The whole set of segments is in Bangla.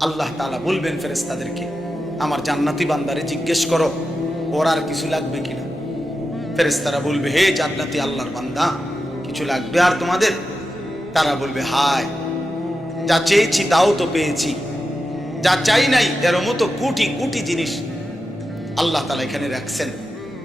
আল্লাহ তাআলা বলবেন ফেরেশতাদেরকে, আমার জান্নাতি বান্দারে জিজ্ঞেস করো, ওর আর কিছু লাগবে কিনা? ফেরেশতারা বলবে, হে জান্নাতি আল্লাহর বান্দা, কিছু লাগবে আর তোমাদের? তারা বলবে, হায়, যা চেয়েছি তাও তো পেয়েছি। যা চাই নাই, এর মতো কোটি কোটি জিনিস আল্লাহ তালা এখানে রাখছেন।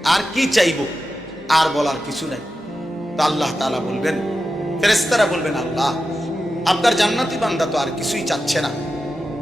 আর কি চাইব? আর বলার কিছু নাই। তো আল্লাহ তালা বলবেন ফেরেস্তারা বলবেন, আল্লাহ, আপনার জান্নাতি বান্দা তো আর কিছুই চাচ্ছে না।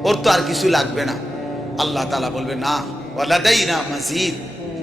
ওর তো আর কিছু লাগবে না। আল্লাহ তালা বলবে, না ওয়ালাদাই না মাজিদ।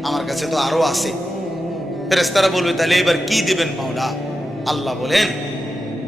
আমার কাছে তো আরও আছে। ফেরেস্তারা বলবে, তাহলে এবার কি দিবেন মাওলা? আল্লাহ বলেন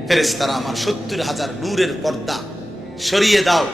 ফেরেস্তারা আমার সত্তর হাজার নূরের পর্দা সরিয়ে দাও।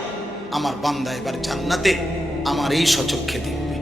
আমার বান্দা এবার জান্নাতে আমার এই সচক্ষে দেখবে।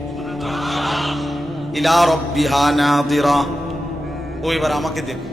ইলা রব্বিহা নাদিরা ও এবার আমাকে দেখবে।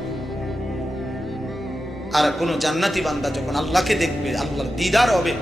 আর কোন জান্নাতি বান্দা যখন আল্লাহকে দেখবে, আল্লাহর দিদার হবে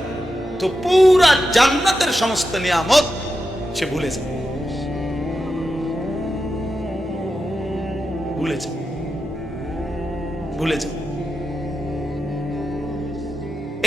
তো পুরা জান্নাতের সমস্ত নিয়ামত সে ভুলে যাবে ভুলে যাবে ভুলে যাবে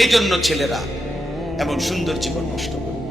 এই জন্য ছেলেরা এমন সুন্দর জীবন নষ্ট করবে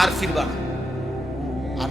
আর ফিরবা না। আর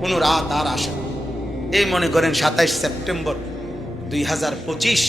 কোনো রাত আর আসে এই মনে করেন সাতাইশ সেপ্টেম্বর দুই হাজার পঁচিশ,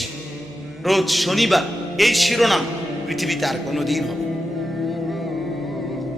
রোজ শনিবার, এই শিরোনাম পৃথিবীতে আর কোনো দিন হবে।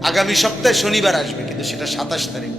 আগামী সপ্তাহে শনিবার আসবে, কিন্তু সেটা সাতাশ তারিখ।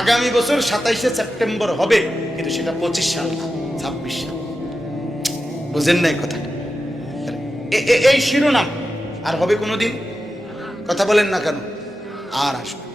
আগামী বছর সাতাইশে সেপ্টেম্বর হবে, কিন্তু সেটা পঁচিশ সাল, ছাব্বিশ সাল। বুঝেন নাই কথাটা? এই শিরোনাম আর হবে কোনোদিন? কথা বলেন না কেন? আর আসবে।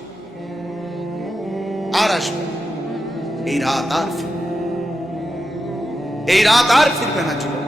আর আসবে। এই রাত আর এই রাত আর ফিরবে না জীবন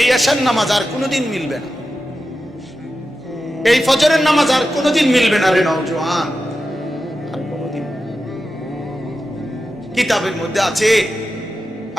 এই আশার নামাজ আর কোনোদিন মিলবে না। এই ফজরের নামাজ আর কোনোদিন মিলবে না রে নওজোয়ান কিতাবের মধ্যে আছে,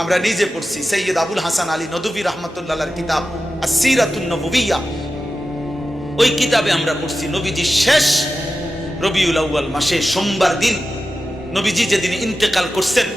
আমরা নিজে পড়ছি সৈয়দ আবুল হাসান আলী নদভী রহমতুল্লাহর কিতাব নববিয়া ওই কিতাবে আমরা পড়ছি নবীজি শেষ রবিউল আউয়াল মাসে সোমবার দিন। নবীজি যেদিন ইন্তেকাল করছেন,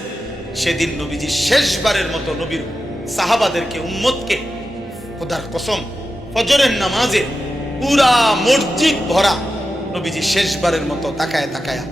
সেদিন নবীজি শেষবারের মতো নবীর সাহাবাদেরকে, উম্মতকে খোদার কসম, ফজরের নামাজে পুরা মসজিদ ভরা। নবীজি শেষবারের মতো তাকায় তাকায়া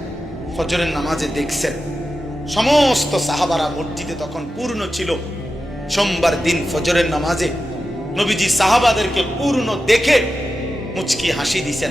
ফজরের নামাজে দেখছেন। সমস্ত সাহাবারা মসজিদে তখন পূর্ণ ছিল। সোমবার দিন ফজরের নামাজে নবীজি সাহাবাদেরকে পূর্ণ দেখে মুচকি হাসি দিছেন।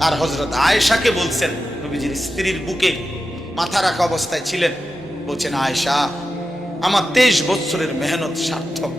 আর হজরত আয়েশাকে বলছেন, নবীজির স্ত্রীর বুকে মাথা রাখা অবস্থায় ছিলেন। বলছেন, আয়েশা, আমার তেইশ বৎসরের মেহনত সার্থক।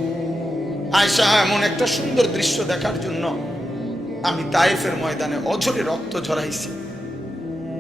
আয়েশা, এমন একটা সুন্দর দৃশ্য দেখার জন্য আমি তাইফের ময়দানে অঝরে রক্ত ঝরাইছি।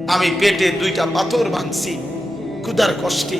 আমি পেটে দুইটা পাথর ভাঙছি, ক্ষুধার কষ্টে।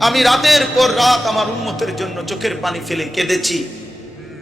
আমি রাতের পর রাত আমার উন্মতের জন্য চোখের পানি ফেলে কেঁদেছি।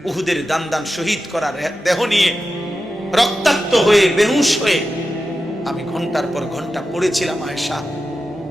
উহুদের দান দান শহীদ করার দেহ নিয়ে রক্তাক্ত হয়ে, বেহুশ হয়ে আমি ঘণ্টার পর ঘণ্টা পড়েছিলাম আয়েশা।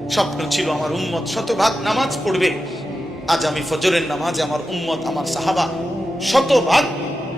স্বপ্ন ছিল আমার উম্মত শতভাগ নামাজ পড়বে। আজ আমি ফজরের নামাজ আমার উম্মত, আমার সাহাবা শতভাগ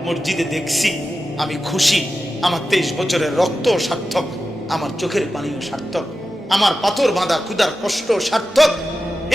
মসজিদে দেখছি। আমি খুশি, আমার তেইশ বছরের রক্ত সার্থক, আমার চোখের পানিও সার্থক, আমার পাথর বাঁধা ক্ষুদার কষ্ট সার্থক,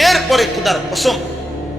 এরপরে ক্ষুদার কসম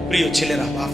প্রিয় ছেলেরা, বাপ,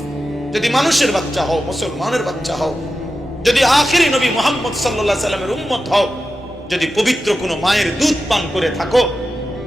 যদি মানুষের বাচ্চা হও, মুসলমানের বাচ্চা হও, যদি আখিরি নবী মোহাম্মদ সাল্লাহ সাল্লামের উম্মত হও, যদি পবিত্র কোনো মায়ের দুধ পান করে থাকো,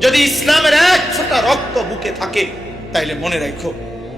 যদি ইসলামের এক ফোঁটা রক্ত বুকে থাকে, তাইলে মনে রাখো,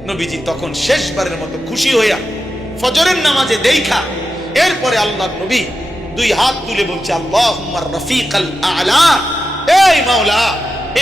নবীজি তখন শেষবারের মতো খুশি হইয়া ফজরের নামাজে দেইখা এরপরে আল্লাহ নবী দুই হাত তুলে বলছে আল্লাহ রফিক আলা। এই মাওলা,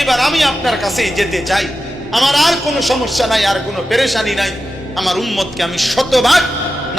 এবার আমি আপনার কাছেই যেতে চাই। আমার আর কোনো সমস্যা নাই, আর কোনো পেরেশানি নাই। আমার উম্মতকে আমি শতভাগ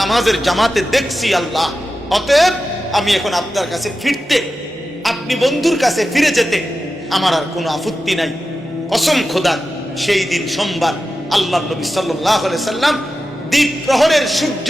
নামাজের জামাতে দেখছি আল্লাহ। অতএব আমি এখন আপনার কাছে ফিরতে, আপনি বন্ধুর কাছে ফিরে যেতে আমার আর কোনো আপত্তি নাই। কসম খোদার, সেই দিন সোমবার আল্লাহ নবী সাল্লাহ সাল্লাম দ্বীপ প্রহরের সূর্য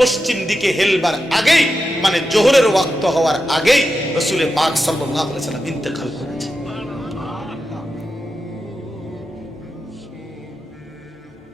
পশ্চিম দিকে হেলবার আগেই মানে জোহরের ওয়াক্ত হওয়ার আগেই রসুলের পাক সাল্লাহ সাল্লাম ইন্তেকাল করেছে।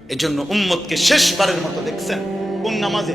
এজন্য উম্মতকে শেষবারের মতো দেখছেন, কোন নামাজে?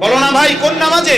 বলো না ভাই, কোন নামাজে?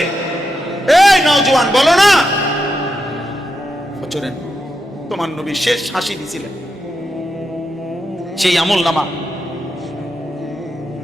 এই নওজোয়ান, বলো না! তোমার নবী শেষ হাসি দিছিলেন। সেই আমল নামা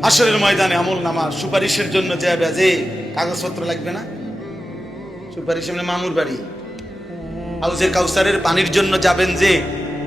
আসরের ময়দানে আমল নামা সুপারিশের জন্য যাবে যে কাগজপত্র লাগবে না? সুপারিশ মানে মামুর বাড়ি। হাউজে কাউসারের পানির জন্য যাবেন যে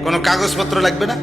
কোনো কাগজপত্র লাগবে না?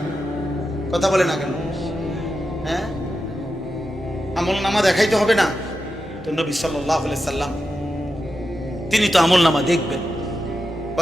কথা বলে না কেন? হ্যাঁ? আমল নামা দেখাইতে হবে না? তো নবী সাল্লাহ সাল্লাম, তিনি তো আমল নামা দেখবেন।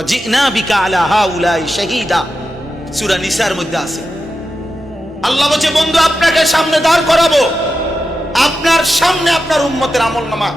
জিনা বিকা আলা হাউলাই উলাই শাহিদা। সুরা নিসার মধ্যে আছে। আল্লাহ বলছে, বন্ধু, আপনাকে সামনে দাঁড় করাবো। আপনার সামনে আপনার উম্মতের আমল নামা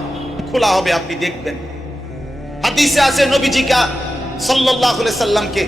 খোলা হবে, আপনি দেখবেন। হাদিসে আছে নবীজিকা আলাইহি সাল্লামকে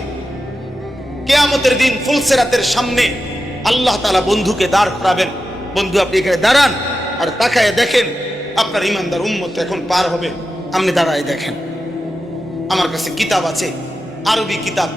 কেয়ামতের দিন ফুলসেরাতের সামনে আল্লাহ তাআলা বন্ধুকে দাঁড় করাবেন। বন্ধু, আপনি এখানে দাঁড়ান আর তাকায় দেখেন, আপনার ইমানদার উম্মত এখন পার হবে। আপনি দাঁড়ায় দেখেন। আমার কাছে কিতাব আছে, আরবি কিতাব।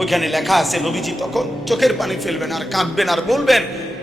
ওইখানে লেখা আছে, নবীজি তখন চোখের পানি ফেলবেন আর কাঁদবেন আর বলবেন,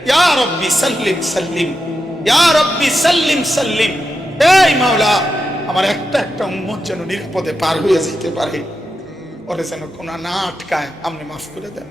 ইয়া রব্বি সাল্লিম সাল্লিম, ইয়া রব্বি সাল্লিম সাল্লিম, এই মাওলা, আমার একটা একটা উম্মত যেন নিরাপদে পার হয়ে যেতে পারে। ওরে যেন কোনা না আটকায়, আপনি মাফ করে দেন।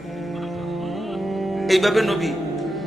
এইভাবে নবী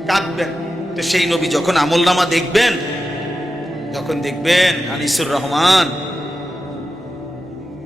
কাঁদবেন। তো সেই নবী যখন আমল নামা দেখবেন, যখন দেখবেন আনিসুর রহমান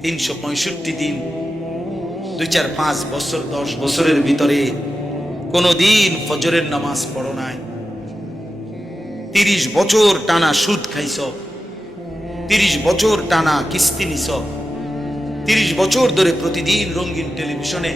তিনশো পঁয়ষট্টি দিন দুই চার পাঁচ বছর, দশ বছরের ভিতরে কোনদিন ফজরের নামাজ পড়ো নাই। তিরিশ বছর টানা সুদ খাইছ, তিরিশ বছর টানা কিস্তি নিছ, তিরিশ বছর ধরে প্রতিদিন রঙিন টেলিভিশনে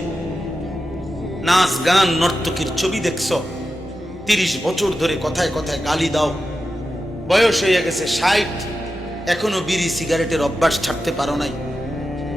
নাচ গান নর্তকীর ছবি দেখছ, তিরিশ বছর ধরে কথায় কথায় গালি দাও, বয়স হয়ে গেছে ষাট, এখনও বিড়ি সিগারেটের অভ্যাস ছাড়তে পারো নাই।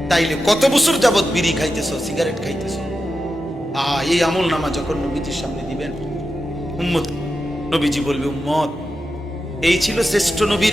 তাইলে কত বছর যাবত বিড়ি খাইতেছ, সিগারেট খাইতেছ? আ, এই আমল নামা যখন নবীজির সামনে দিবেন, উম্মত, নবীজি বলবে, উম্মত, এই ছিল শ্রেষ্ঠ নবীর,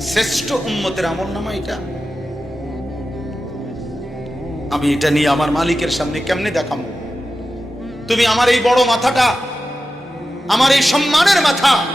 শ্রেষ্ঠ উম্মতের আমল নামা এটা। আমি এটা নিয়ে আমার মালিকের সামনে কেমনে দেখাবো? তুমি আমার এই বড় মাথাটা, আমার এই সম্মানের মাথা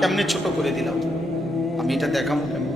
কেমনে ছোট করে দিলাম? আমি এটা দেখাবো কেমন?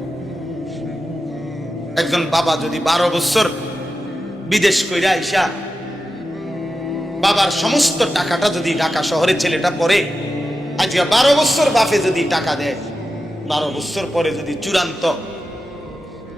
একজন বাবা যদি বারো বছর বিদেশ কইরা আইসা, বাবার সমস্ত টাকাটা যদি ঢাকা শহরে ছেলেটা পড়ে আজকে বারো বছর বাপে যদি টাকা দেয়, বারো বছর পরে যদি চূড়ান্ত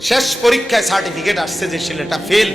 শেষ পরীক্ষায় সার্টিফিকেট আসছে যে ছেলেটা ফেল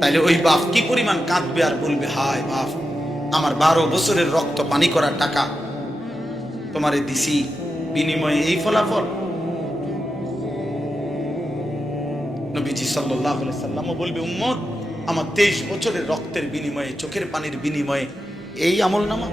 তাইলে ওই বাপ কি পরিমাণ কাঁদবে আর বলবে, হায় বাপ, আমার বারো বছরের রক্ত পানি করা টাকা তোমারে দিছি, বিনিময়ে এই ফলাফল? নবীজি সাল্লাহ বলবে, উম্মত, আমার তেইশ বছরের রক্তের বিনিময়ে, চোখের পানির বিনিময়ে, এই আমল নামা।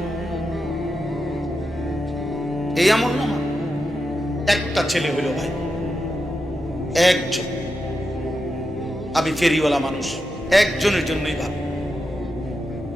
এই আমল নামা। একটা ছেলে হইল ভাই, একজন। আমি ফেরিওয়ালা মানুষ, একজনের জন্যই ভাবি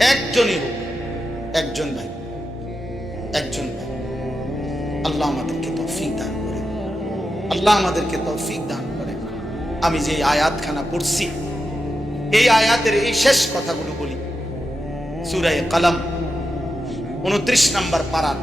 একজনই হোক, একজন ভাই একজন ভাই। আল্লাহ আমাদেরকে তৌফিক দান করে আল্লাহ আমাদেরকে তৌফিক দান আমি যে আয়াতখানা পড়ছি, এই আয়াতের এই শেষ কথাগুলো বলি। সুরায় কালাম, উনত্রিশ নাম্বার পাড়ার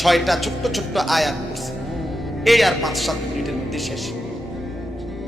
ছয়টা ছোট্ট ছোট্ট আয়াত পড়ছে। এই আর পাঁচ সাত মিনিটের মধ্যে শেষ।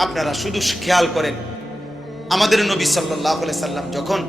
আপনারা শুধু খেয়াল করেন, আমাদের নবী সাল্লাহ সাল্লাম যখন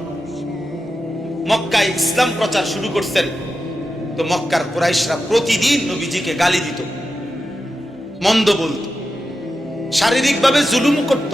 মক্কায় ইসলাম প্রচার শুরু করছেন, তো মক্কার কুরাইশরা প্রতিদিন নবীজিকে গালি দিত। মন্দ বলতো। শারীরিকভাবে জুলুম করত,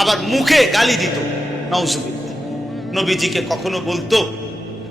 আবার মুখে গালি দিত। নওজুবিল্লাহ নবীজিকে কখনো বলতো,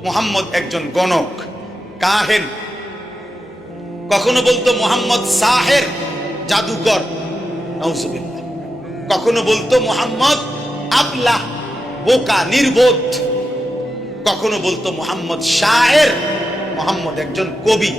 মোহাম্মদ একজন গণক, কাহেন। কখনো বলতো, মোহাম্মদ সাহের, জাদুকর। নওজুবিল্লাহ কখনো বলতো, মোহাম্মদ আবলা, বোকা, নির্বোধ। কখনো বলতো, মোহাম্মদ শাহের, মোহাম্মদ একজন কবি।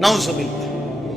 নওজুবিল্লাহ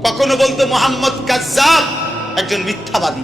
কখনো বলতো, মোহাম্মদ কাজ্জাব। একজন মিথ্যাবাদী।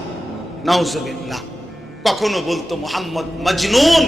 নওজবিল্লাহ কখনো বলতো মোহাম্মদ মজনুন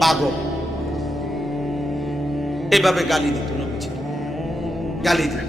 পাগল। এভাবে গালি দিত নবীজি। গালি দিত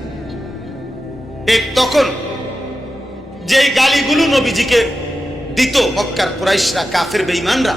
এক তখন যে গালিগুলো নবীজিকে দিত মক্কার কুরাইশরা, কাফের, বেঈমানরা,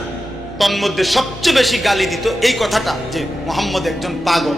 তন্মধ্যে সবচেয়ে বেশি গালি দিত এই কথাটা যে মোহাম্মদ একজন পাগল।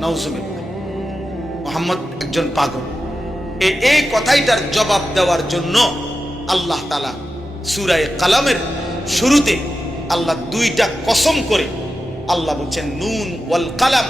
নওজবিল্লাহ মোহাম্মদ একজন পাগল। এই কথাইটার জবাব দেওয়ার জন্য আল্লাহ তালা সুরায় কালামের শুরুতে আল্লাহ দুইটা কসম করে আল্লাহ বলছেন, নুন ওয়াল কালাম।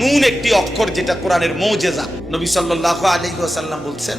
নুন একটি অক্ষর যেটা কোরআনের মৌজেজা। নবী সাল্লাহ আলহি আসাল্লাম বলছেন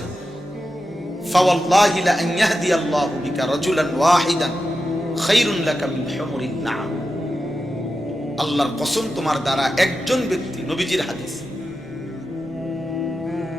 আল্লাহর কসম তোমার দ্বারা একজন ব্যক্তি, নবীজির হাদিস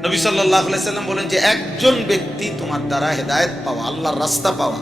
নবী আলাইহি সাল্লাম বলেন যে একজন ব্যক্তি তোমার দ্বারা হেদায়েত পাওয়া, আল্লাহর রাস্তা পাওয়া,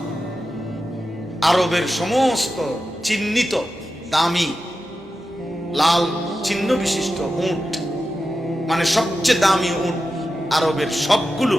আরবের সমস্ত চিহ্নিত, দামি, লাল চিহ্ন বিশিষ্ট উট মানে সবচেয়ে দামি উট আরবের সবগুলো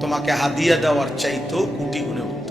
তোমাকে হাদিয়া দেওয়ার চাইতো কোটি গুণে উঠত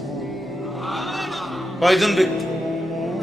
কয়জন ব্যক্তি?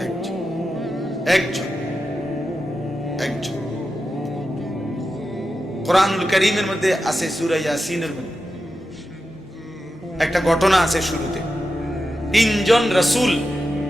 একজন। একজন। একজন। কোরআনুল করিমের মধ্যে আছে সূরা ইয়াসিনের মধ্যে। একটা ঘটনা আছে শুরুতে। তিনজন রাসূল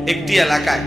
একটি এলাকায়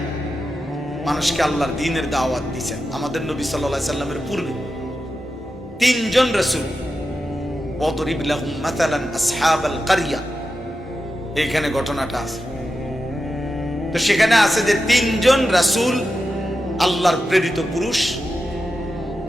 মানুষকে আল্লাহর দিনের দাওয়াত দিয়েছেন আমাদের নবী আলাইহি সাল্লামের পূর্বে। তিনজন রাসূল এখানে ঘটনাটা আছে। তো সেখানে আছে যে তিনজন রাসূল আল্লাহর প্রেরিত পুরুষ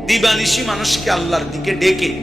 দিবানিশি মানুষকে আল্লাহর দিকে ডেকে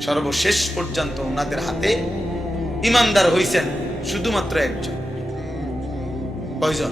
সর্বশেষ পর্যন্ত ওনাদের হাতে ইমানদার হইছেন শুধুমাত্র একজন। কয়জন?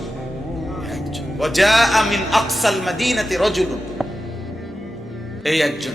এই একজন।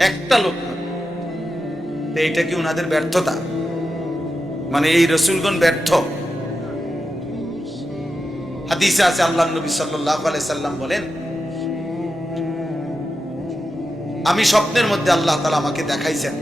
একটা লোক কি ওনাদের ব্যর্থতা? মানে এই রসুলগণ ব্যর্থ? হাদিসে আছে, আল্লাহ নবী সাল্লাম বলেন আমি স্বপ্নের মধ্যে আল্লাহ তালা আমাকে দেখাইছেন।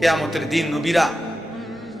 কেয়ামতের দিন নবীরা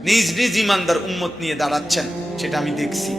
নিজ নিজ ইমানদার উম্মত নিয়ে দাঁড়াচ্ছেন, সেটা আমি দেখছি।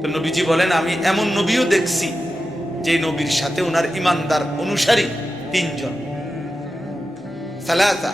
তো নবীজি বলেন, আমি এমন নবীও দেখছি, যে নবীর সাথে ওনার ইমানদার অনুসারী তিনজন। সালাসা,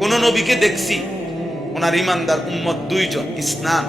কোন নবীকে দেখছি, ওনার ইমানদার উম্মত দুইজন, ইসনান।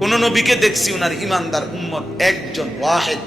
কোন নবীকে দেখছি, ওনার ইমানদার উম্মত একজন, ওয়াহেদ।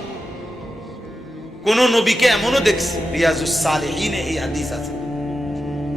কোন নবীকে এমনও দেখছি, রিয়াজুস সালেহিনে এই হাদিস আছে।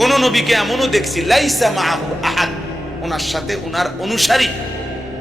কোন নবীকে এমনও দেখছি, লাইসা মাহু আহাদ, ওনার সাথে ওনার অনুসারী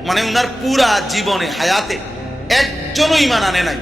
মানে ওনার পুরা জীবনে, হায়াতে একজনও ইমান আনে নাই,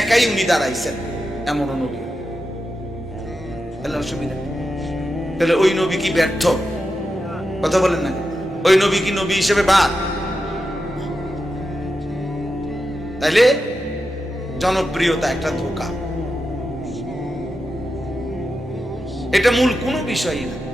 একাই উনি দাঁড়াইছেন, এমনও নবী। তাহলে অসুবিধা? তাহলে ওই নবী কি ব্যর্থ? কথা বলেন না ওই নবী কি নবী হিসেবে বাদ? তাইলে জনপ্রিয়তা একটা ধোকা। এটা মূল কোনো বিষয়ই না।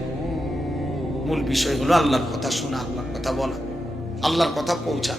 মূল বিষয় হলো আল্লাহর কথা শোনা, আল্লাহর কথা বলা, আল্লাহর কথা পৌঁছা।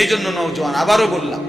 এই জন্য নৌজওয়ান আবারও বললাম,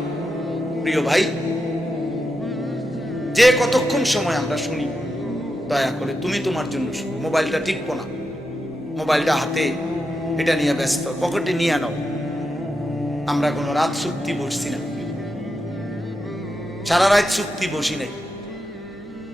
প্রিয় ভাই, যে কতক্ষণ সময় আমরা শুনি, দয়া করে তুমি তোমার জন্য শুনো। মোবাইলটা টিপবো না। মোবাইলটা হাতে, এটা নিয়ে ব্যস্ত, পকেটে নিয়ে নাও। আমরা কোনো রাত চুক্তি বসছি না। সারা রাত চুক্তি বসি নাই।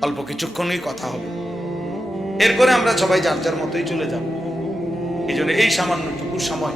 অল্প কিছুক্ষণই কথা হবে। এরপরে আমরা সবাই যার যার মতোই চলে যাব। এই জন্য এই সামান্যটুকু সময়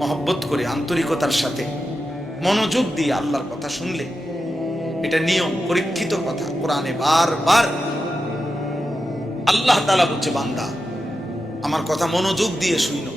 মহব্বত করে, আন্তরিকতার সাথে মনোযোগ দিয়ে আল্লাহর কথা শুনলে এটা নিয়ম পরীক্ষিত কথা। কোরআনে বারবার আল্লাহ তালা বলছে, বান্দা, আমার কথা মনোযোগ দিয়ে শুইন।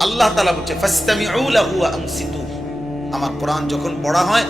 আল্লাহ তালা বলছে, ফাস্তামিউ লাহু ওয়া আনসিতু আমার কোরআন যখন পড়া হয়,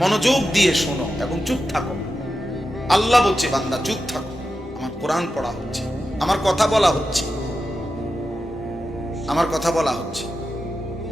মনোযোগ দিয়ে শোনো এবং চুপ থাকো। আল্লাহ বলছে, বান্দা, চুপ থাকো। আমার কোরআন পড়া হচ্ছে। আমার কথা বলা হচ্ছে। আমার কথা বলা হচ্ছে।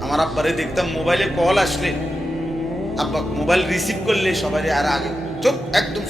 আমার আব্বারে দেখতাম মোবাইলে কল আসলে। আব্বা, মোবাইল রিসিভ করলে সবাই আর আগে চুপ, একদম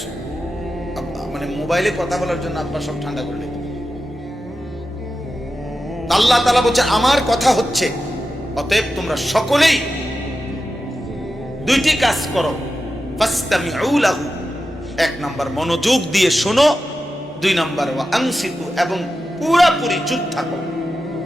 মানে মোবাইলে কথা বলার জন্য আব্বা সব ঠান্ডা করে নিত। আল্লাহ তালা বলছে, আমার কথা হচ্ছে। অতএব তোমরা সকলেই দুইটি কাজ করো। এক নাম্বার মনোযোগ দিয়ে শোনো, দুই নাম্বার এবং পুরাপুরি চুপ থাকো।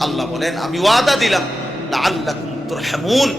আল্লাহ বলেন, আমি ওয়াদা দিলাম, লাআল্লাকুম তুরহামুন।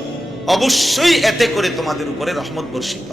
অবশ্যই এতে করে তোমাদের উপরে রহমত বর্ষিত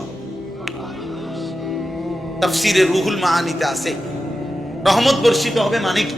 তাফসিরে রুহুল মাআনিতে আছে, রহমত বর্ষিত হবে মানে কি?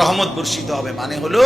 রহমত বর্ষিত হবে মানে হলো,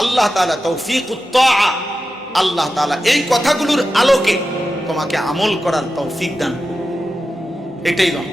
আল্লাহ তাআলা তৌফিক আল্লাহ তালা এই কথাগুলোর আলোকে তোমাকে আমল করার তৌফিক দান এটাই রং।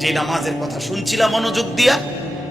যে নামাজের কথা শুনছিলাম মনোযোগ দিয়া,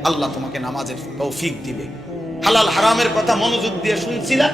আল্লাহ তোমাকে নামাজের তৌফিক দিবে। হালাল হারামের কথা মনোযোগ দিয়ে শুনছিলা,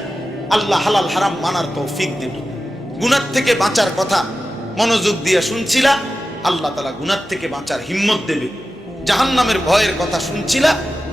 আল্লাহ হালাল হারাম মানার তৌফিক দিবে গুনার থেকে বাঁচার কথা মনোযোগ দিয়ে শুনছিলা, আল্লাহ তালা গুনার থেকে বাঁচার হিম্মত দেবে। জাহান্নামের ভয়ের কথা শুনছিলা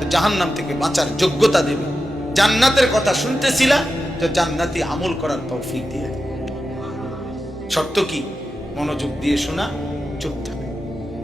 জাহান্নাম থেকে বাঁচার যোগ্যতা দেবে। জান্নাতের কথা শুনতেছিলা তো জান্নাতি আমল করার তৌফিক দিয়ে। শর্ত কি? মনোযোগ দিয়ে শোনা, চুপ থাকে।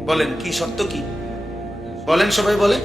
বলেন, কি শর্ত কি? বলেন সবাই বলেন।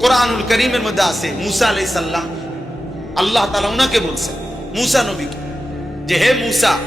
কোরআনুল করিমের মধ্যে আছে, মুসা আলাই সাল্লাম আল্লাহ তালা উনাকে বলছেন, মুসা নবীকে, যে, হে মুসা,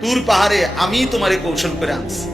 তুর পাহাড়ে আমি তোমারে কৌশল করে আনছি।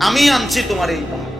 আমি আনছি তোমার এই পাহাড়।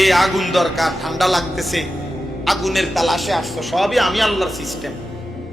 এই আগুন দরকার, ঠান্ডা লাগতেছে আগুনের তালাশে আসতো সবই আমি আল্লাহর সিস্টেম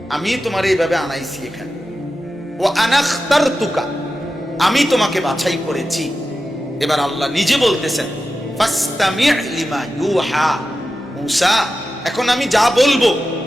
আমি তোমার এইভাবে আনাইছি এখানে। ও আনাখতার তুকা আমি তোমাকে বাছাই করেছি। এবার আল্লাহ নিজে বলতেছেন এখন আমি যা বলব,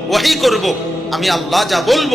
ওয়াহি করব, আমি আল্লাহ যা বলব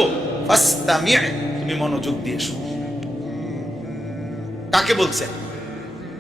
তুমি মনোযোগ দিয়ে শোনো। কাকে বলছেন?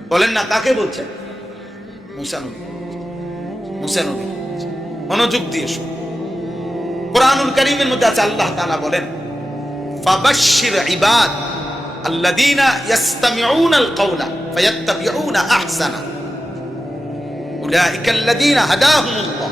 বলেন না, কাকে বলছেন? মুসা নবী। মুসা নবী। মনোযোগ দিয়ে শোনো। কোরআনুল করিমের মধ্যে আছে আল্লাহ তাআলা বলেন, ফাবাশশির ইবাদ আল্লাযীনা ইয়াসতামিউনাল কাওলা ফায়াত্তাবিউনা আহসানা। উলাইকা আল্লাযীনা হাদাহুমুল্লাহ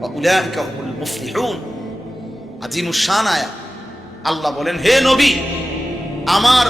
ওয়া উলাইকা হুমুল মুফলিহুন। আজিমুশ শান আয়া আল্লাহ বলেন, হে নবী, আমার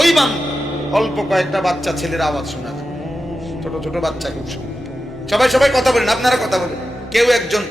ওই বান অল্প কয়েকটা বাচ্চা ছেলের আওয়াজ শোনা যায়। ছোট ছোট বাচ্চা খুব সবাই সবাই কথা বলেন, আপনারা কথা বলেন। কেউ একজন,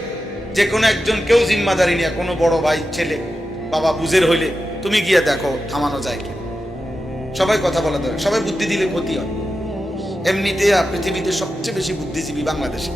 যে কোনো একজন কেউ জিম্মাদারি নিয়ে কোনো বড় ভাই, ছেলে, বাবা বুঝের হইলে তুমি গিয়ে দেখো থামানো যায় কি সবাই কথা বলা দরকার, সবাই বুদ্ধি দিলে ক্ষতি হয়। এমনিতে পৃথিবীতে সবচেয়ে বেশি বুদ্ধিজীবী বাংলাদেশে।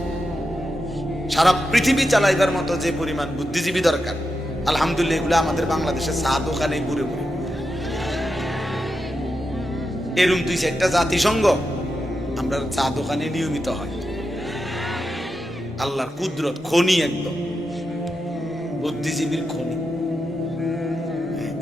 সারা পৃথিবী চালাইবার মতো যে পরিমাণ বুদ্ধিজীবী দরকার, আলহামদুলিল্লাহ এগুলো আমাদের বাংলাদেশে চা দোকানে ঘুরে ঘুরে এরম দুই চারটা জাতিসংঘ, আমরা চা দোকানে নিয়মিত হয়। আল্লাহর কুদরত খনি একদম। বুদ্ধিজীবীর খনি।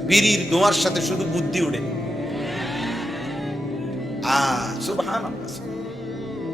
বিড়ির ধোঁয়ার সাথে শুধু বুদ্ধি উড়ে। আ সুবহান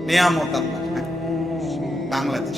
নিয়ামত আল্লাহ হ্যাঁ। বাংলাদেশ।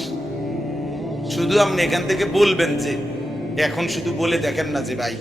শুধু আপনি এখান থেকে বলবেন যে, এখন শুধু বলে দেখেন না যে, ভাই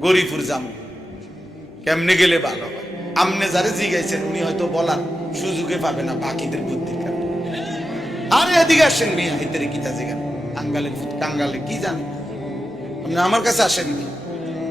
গরিপুর যাম কেমনে গেলে ভালো হয়? আপনি যারে জিগাইছেন, উনি হয়তো বলার সুযোগে পাবে না, বাকিদের কারণে আরে এদিকে আসেন মিয়া হিতেরে কি জানি? আপনি আমার কাছে আসেন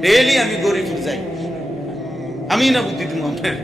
ডেলি আমি গরিপুর যাই। আমি না বুদ্ধি দিব আপনার।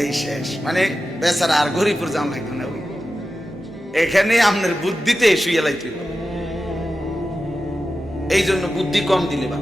এই শেষ। মানে বেচারা আর গরিপুর যাম লাগবে না এখানে আপনার বুদ্ধিতে শুয়ে লাইতে। এই জন্য বুদ্ধি কম দিলে বা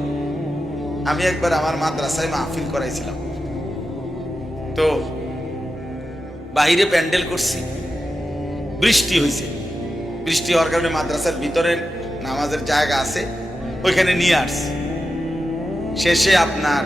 আমি একবার আমার মাদ্রাসায় মাহফিল করাইছিলাম। তো বাইরে প্যান্ডেল করছি। বৃষ্টি হয়েছে বৃষ্টি হওয়ার কারণে মাদ্রাসার ভিতরে নামাজের জায়গা আছে, ওইখানে নিয়ে আসছি। শেষে আপনার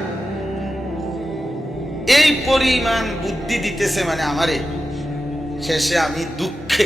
এই পরিমাণ বুদ্ধি দিতেছে মানে আমারে। শেষে আমি দুঃখে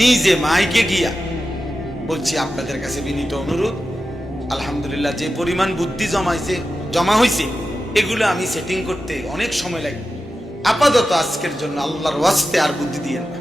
নিজে মাইকে গিয়া বলছি, আপনাদের কাছে বিনীত অনুরোধ, আলহামদুলিল্লাহ যে পরিমাণ বুদ্ধি জমাইছে, জমা হয়েছে এগুলো আমি সেটিং করতে অনেক সময় লাগে আপাতত আজকের জন্য আল্লাহর ওয়াস্তে আর বুদ্ধি দিয়ে না।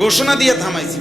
ঘোষণা দিয়ে থামাইছি।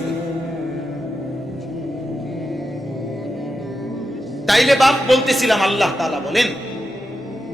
তাইলে বাপ বলতেছিলাম, আল্লাহ তাআলা বলেন,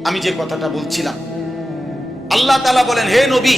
আমি যে কথাটা বলছিলাম, আল্লাহ তাআলা বলেন, হে নবী,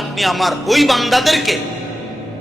আপনি আমার ওই বান্দাদেরকে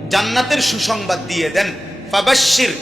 জান্নাতের সুসংবাদ দিয়ে দেন, ফাবাশশির,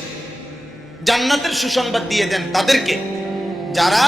জান্নাতের সুসংবাদ দিয়ে দেন তাদেরকে, যারা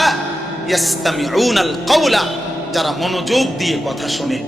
যারা মনোযোগ দিয়ে কথা শোনে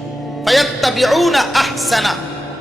আহসানা।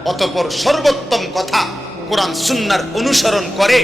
অতঃপর সর্বোত্তম কথা কোরআন সুন্নার অনুসরণ করে।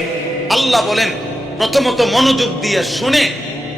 আল্লাহ বলেন, প্রথমত মনোযোগ দিয়ে শুনে,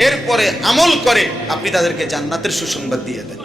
এরপরে আমল করে, আপনি তাদেরকে জান্নাতের সুসংবাদ দিয়ে দেন।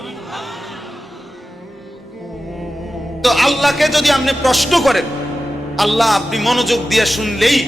তো আল্লাহকে যদি আপনি প্রশ্ন করেন, আল্লাহ আপনি মনোযোগ দিয়ে শুনলেই,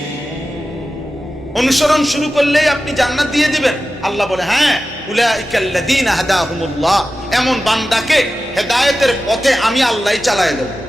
অনুসরণ শুরু করলেই আপনি জান্নাত দিয়ে দিবেন। আল্লাহ বলে হ্যাঁ উলাইকাল্লাযীনা হাদাহুমুল্লাহ, এমন বান্দাকে হেদায়েতের পথে আমি আল্লাহই চালায় দেব।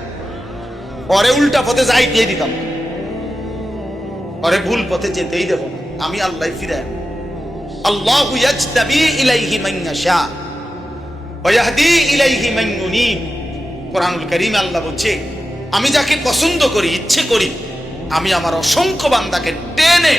পরে উল্টা পথে যাই দিয়ে দিতাম। পরে ভুল পথে যেতেই দেব আমি আল্লাহ ফিরে আল্লাহু ইয়াজতাবি ইলাইহি মান ইয়াশা। ওয়া ইয়াহদি ইলাইহি মান ইউনীব। কোরআনুল কারীম আল্লাহ বলছে, আমি যাকে পছন্দ করি, ইচ্ছে করি, আমি আমার অসংখ্য বান্দাকে টেনে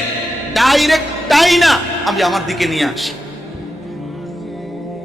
ডাইরেক্ট তাই না, আমি আমার দিকে নিয়ে আসি।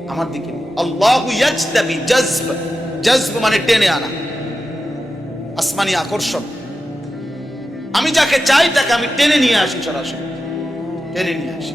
আমার দিকে আল্লাহু ইয়াজতাবি জাজব। জাজব মানে টেনে আনা। আসমানি আকর্ষণ। আমি যাকে চাই তাকে আমি টেনে নিয়ে আসি সরাসরি। টেনে নিয়ে আসি।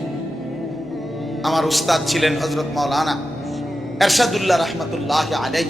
আমার উস্তাদ ছিলেন হজরত মাওলানা এরশাদুল্লাহ রহমতুল্লাহ আলাই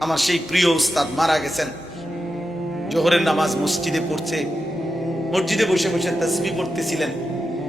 আমার সেই প্রিয় উস্তাদ মারা গেছেন। জোহরের নামাজ মসজিদে পড়ছে। মসজিদে বসে বসে তসবি পড়তেছিলেন।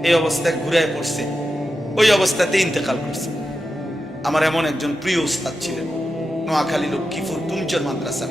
এই অবস্থায় ঘুরায় পড়ছে। ওই অবস্থাতে ইন্তেকাল করছে। আমার এমন একজন প্রিয় উস্তাদ ছিলেন। নোয়াখালী লক্ষ্মীপুর তুমচর মাদ্রাসা।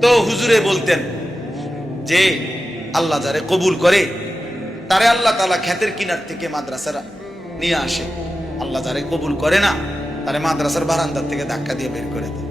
তো হুজুরে বলতেন যে, আল্লাহ যারে কবুল করে, তারে আল্লাহ তালা খ্যাতের কিনার থেকে মাদ্রাসার নিয়ে আসে। আল্লাহ যারে কবুল করে না, তারে মাদ্রাসার বারান্দার থেকে ধাক্কা দিয়ে বের করে দেয়।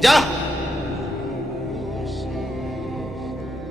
যা।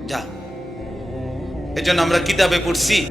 যা। এজন্য আমরা কিতাবে পড়ছি